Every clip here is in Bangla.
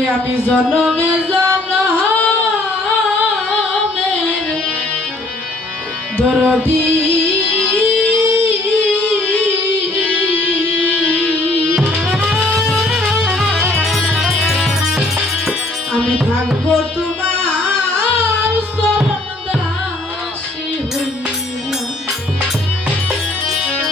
করে আমি জন্মে জন্ম দরদী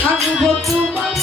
থাকব তোমার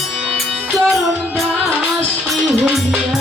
চরণ দাসী হইয়া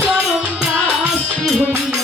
চরণ দাস হইল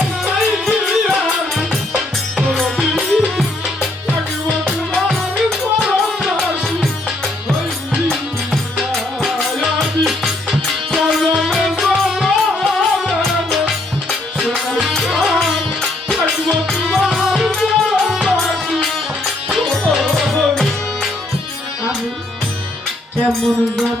মুরগাপ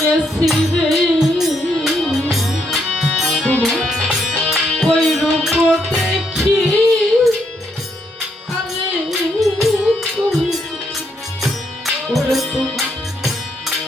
গেছি রে ওই দেখি আমি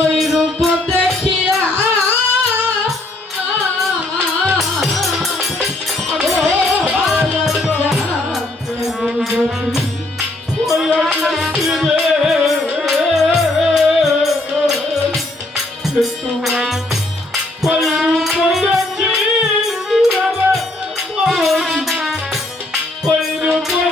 ওই দেখিয়া Oh, yeah.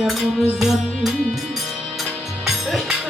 কেমন জানি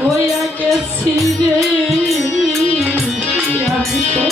হইয়া গেছি রে। আমি তো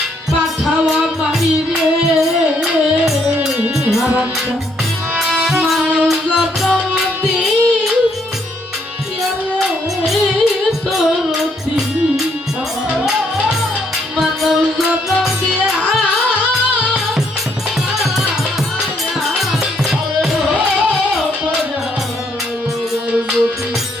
devotees.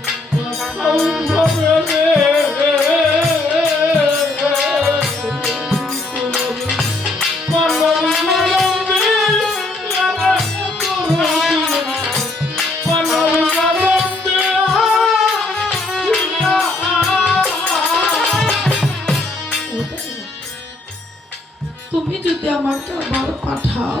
যদি আমাকে আবার পাঠাও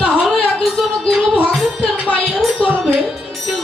তাহলে একজন গুরু ভগতের মায়ের করবে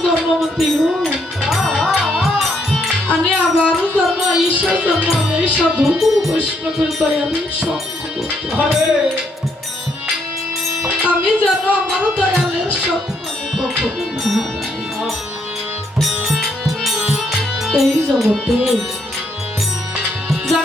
জন্মবতী হোক। আমি আবারও জন্ম ঈশ্বর জন্ম আমি সাধু গুরু বৈষ্ণবের সঙ্গ আমি যেন আমার দয়ালের সঙ্গ আমি কখনো না। এই জগতে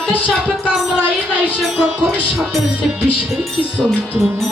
যাকে সাপে কামড়াই নাই সে কখন সাপের যে বিষের কি যন্ত্রণা?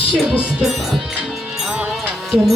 সে বুঝতে পারে কেন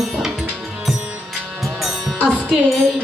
আজকে এই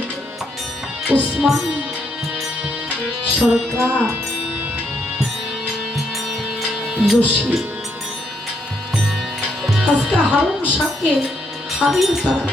উসমান সরকার রশিদ আজকে হারুন শাকে হারিয়ে তারা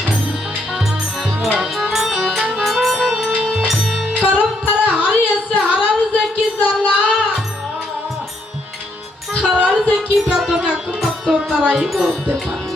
কি বেদনা একমাত্র তারাই বলতে পারে।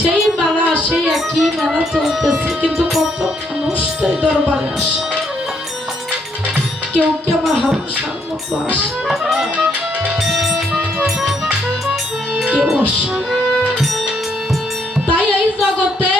সেই মেলা সেই একই মেলা চলতেছে, কিন্তু কত মানুষ তো দরবারে আসে। কেউ কি আমার হামসার মতো আসে? কেউ আসে তাই এই জগতে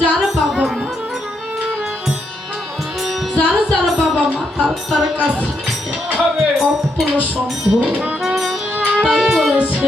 যার বাবা মা তার কাছে অপূর্ণ সম্ভব তাই বলেছে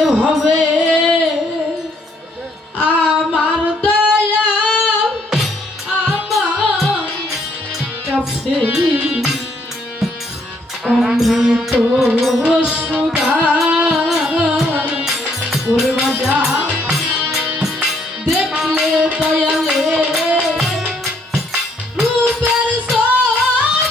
এভাবে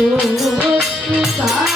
Oh,